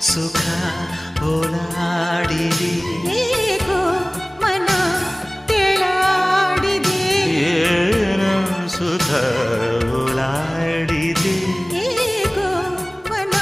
ಸುಖ ಓಲಾಡಿದೆ ಹೇಗೋ ಮನ ತೆಳಾಡಿದೆ ಏನು ಸುಖ ಓಲಾಡಿದೆ ಹೇಗೋ ಮನ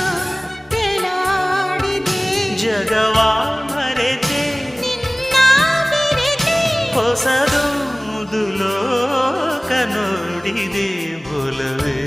ತೆಳಾಡಿದೆ ಜಗವಾ ಮರೆತೆ ನಿನ್ನ ಮರೆತೆ ಹೊಸದು ಮುದುಲೋ ಕನೋಡಿದೆ ಬೊಲವೇ